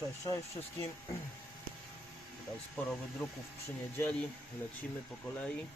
Cześć, cześć wszystkim. Tutaj sporo wydruków przy niedzieli. Lecimy po kolei.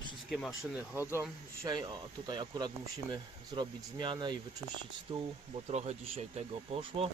Wszystkie maszyny chodzą dzisiaj. O, tutaj akurat musimy zrobić zmianę i wyczyścić stół, bo trochę dzisiaj tego poszło.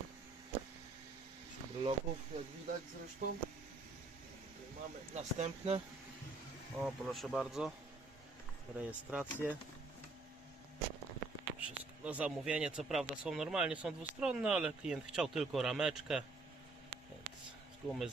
Bryloków, jak widać zresztą. Tu mamy następne. O, proszę bardzo. Rejestracje. Zamówienie, co prawda są normalnie, są dwustronne, ale klient chciał tylko rameczkę, więc z gumy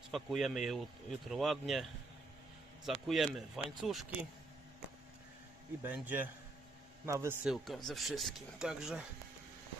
spakujemy je jut- jutro ładnie, zakujemy w łańcuszki i będzie na wysyłkę ze wszystkim, także,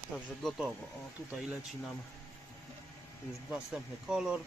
także gotowo. O, tutaj leci nam już następny kolor.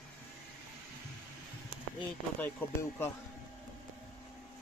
I tutaj kobyłka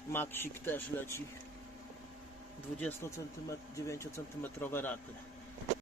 Maxik też leci 20 cm, 9 cm rakle.